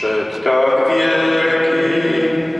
Przed tak wielkim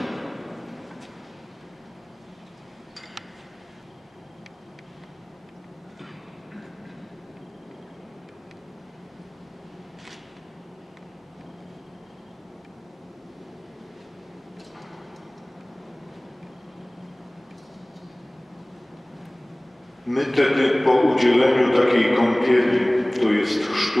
My tedy po udzieleniu takiej kąpieli, to jest chrztu,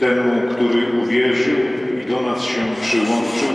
temu, który uwierzył i do nas się przyłączył,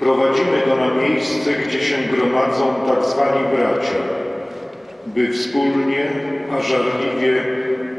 prowadzimy go na miejsce, gdzie się gromadzą tak zwani bracia, by wspólnie, a żarliwie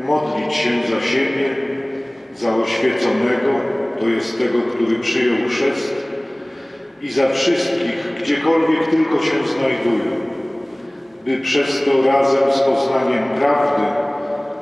modlić się za siebie, za oświeconego, to jest tego, który przyjął chrzest, i za wszystkich, gdziekolwiek tylko się znajdują, by przez to razem z poznaniem prawdy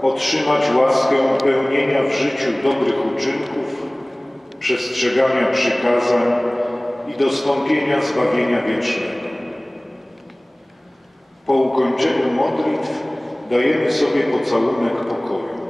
otrzymać łaskę pełnienia w życiu dobrych uczynków, przestrzegania przykazań i dostąpienia zbawienia wiecznego. Po ukończeniu modlitw dajemy sobie pocałunek pokoju.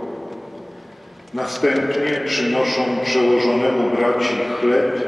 Następnie przynoszą przełożonemu braci chleb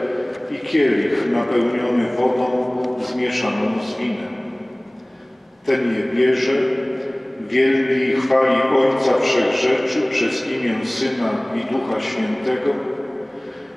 i kielich napełniony wodą zmieszaną z winem. Ten je bierze, wielbi i chwali Ojca Wszechrzeczy przez imię Syna i Ducha Świętego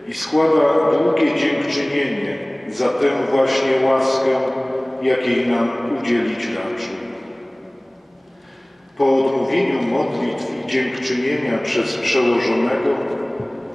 i składa długie dziękczynienie za tę właśnie łaskę, jakiej nam udzielić raczył. Po odmówieniu modlitw i dziękczynienia przez przełożonego,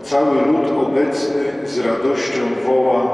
cały lud obecny z radością woła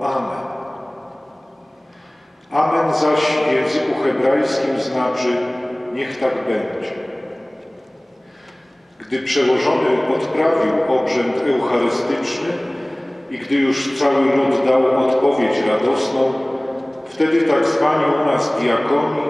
Amen. Amen zaś w języku hebrajskim znaczy niech tak będzie. Gdy przełożony odprawił obrzęd eucharystyczny i gdy już cały lud dał odpowiedź radosną, wtedy tak zwani u nas diakoni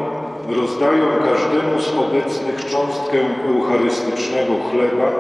rozdają każdemu z obecnych cząstkę eucharystycznego chleba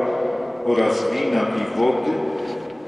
oraz wina i wody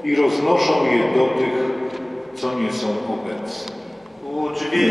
i roznoszą je do tych, co nie są obecni. U drzwi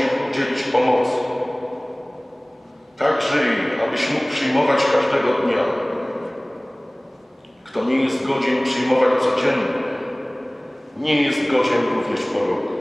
Ci udzielić pomocy. Tak żyj, abyś mógł przyjmować każdego dnia. Kto nie jest godzien przyjmować codziennie, nie jest godzien również po roku.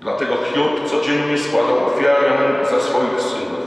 Dlatego Hiob codziennie składał ofiarę za swoich synów,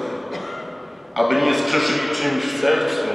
aby nie zgrzeszyli czymś w sercu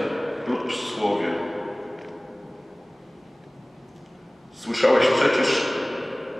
lub w słowie. Słyszałeś przecież,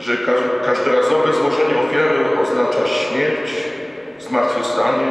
że ka- każdorazowe złożenie ofiary oznacza śmierć, zmartwychwstanie,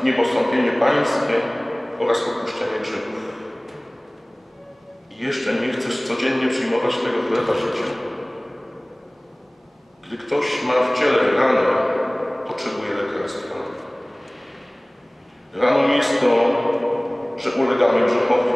w niebostąpienie pańskie oraz opuszczenie grzechów. I jeszcze nie chcesz codziennie przyjmować tego chleba życia. Gdy ktoś ma w ciele ranę, potrzebuje lekarstwa. Raną jest to, że ulegamy grzechowi,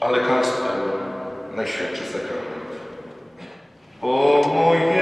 a lekarstwem Najświętszy Sakrament. O mój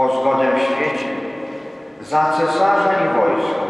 o zgodę w świecie, za cesarza i wojsko,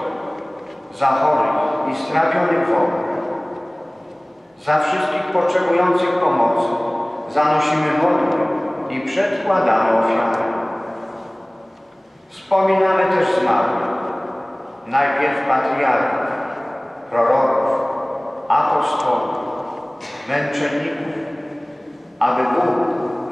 za chorych i strapionych w ogóle. Za wszystkich potrzebujących pomocy zanosimy modły i przedkładamy ofiarę. Wspominamy też zmarłych, najpierw patriarchów, proroków, apostołów, męczenników, aby Bóg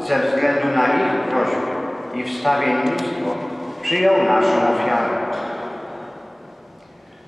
ze względu na ich prośby i wstawiennictwo przyjął naszą ofiarę.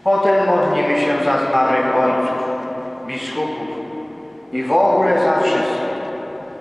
Potem modlimy się za zmarłych ojców, biskupów i w ogóle za wszystkich,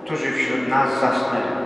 którzy wśród nas zasnęli.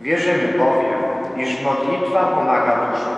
Wierzymy bowiem, iż modlitwa pomaga duszom,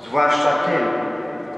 zwłaszcza tym,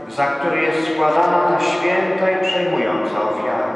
za który jest składana ta święta i przejmująca ofiara.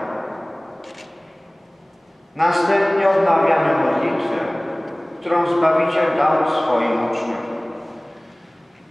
Następnie odnawiamy modlitwę, którą Zbawiciel dał swoim uczniom.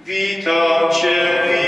Witam Cię, witam,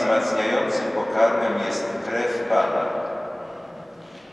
wzmacniającym pokarmem jest krew Pana.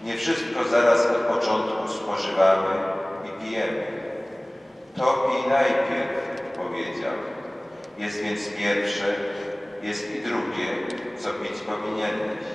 Nie wszystko zaraz od początku spożywamy i pijemy. To pij najpierw, powiedział. Jest więc pierwsze, jest i drugie, co pić powinieneś.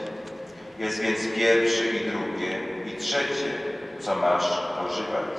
Jest więc pierwsze i drugie i trzecie, co masz pożywać.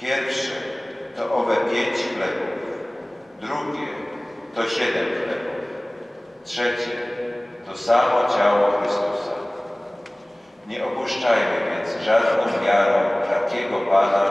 Pierwsze to owe pięć chlebów, drugie to siedem chlebów, trzecie to samo ciało Chrystusa. Nie opuszczajmy więc żadną miarą takiego Pana,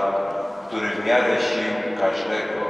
który w miarę sił każdego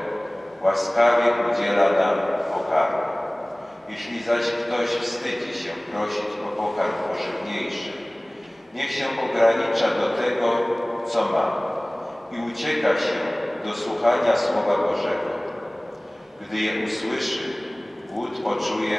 łaskawie udziela nam pokarmu. Jeśli zaś ktoś wstydzi się prosić o pokarm pożywniejszy, niech się ogranicza do tego, co ma i ucieka się do słuchania Słowa Bożego. Gdy je usłyszy, głód poczuje,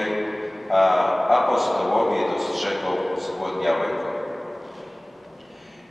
a apostołowie dostrzegą zgłodniałego.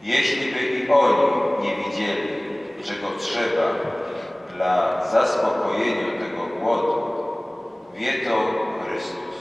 Jeśli by i oni nie widzieli, że go trzeba dla zaspokojenia tego głodu, wie to Chrystus.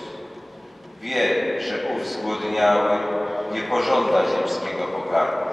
Wie, że ów zgłodniały nie pożąda ziemskiego pokarmu,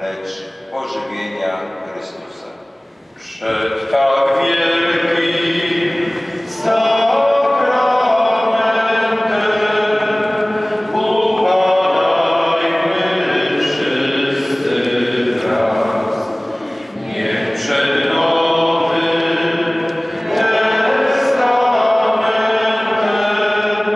lecz pożywienia Chrystusa. Przed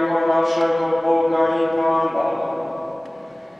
jako naszego Boga i Pana,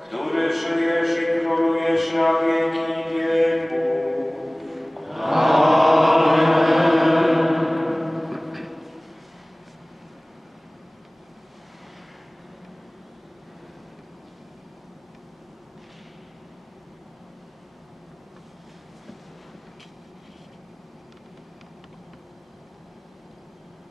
który żyje